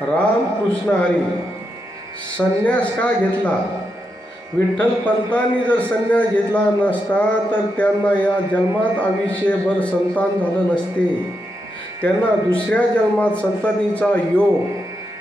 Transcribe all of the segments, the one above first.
रामकृष्ण हरी संन्यास का घेतला? विठ्ठलपंतांनी जर संन्यास घेतला नसता तर त्यांना या जन्मात आयुष्यभर संतान झालं नसते. त्यांना दुसऱ्या जन्मात संततीचा योग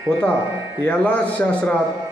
होता याला शास्त्रात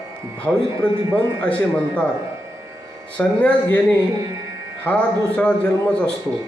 भाविक प्रतिबंध असे म्हणतात. संन्यास घेणे हा दुसरा जन्मच असतो.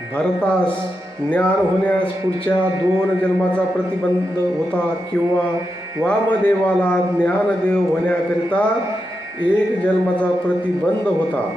भरतास ज्ञान होण्यास पुढच्या दोन जन्माचा प्रतिबंध होता किंवा वामदेवाला ज्ञानदेव होण्याकरिता एक जन्माचा प्रतिबंध होता.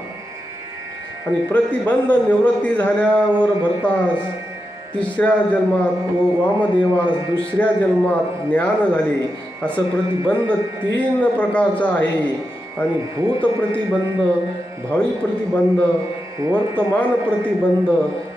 आणि प्रतिबंध निवृत्ती झाल्यावर भरतास तिसऱ्या जन्मात व वामदेवास दुसऱ्या जन्मात ज्ञान झाले. असं प्रतिबंध तीन प्रकारचा आहे. आणि भूत प्रतिबंध भावी प्रतिबंध वर्तमान प्रतिबंध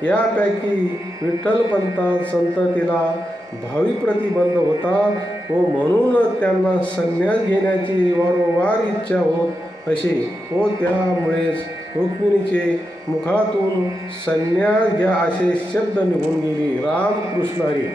यापैकी विठ्ठलपंता संततीला भावी प्रतिबंध होता व म्हणून त्यांना संन्यास घेण्याची वारंवार इच्छा होत असे व त्यामुळेच रुक्मिणीचे मुखातून संन्यास घ्या असे शब्द निघून गेले. रामकृष्ण हरी.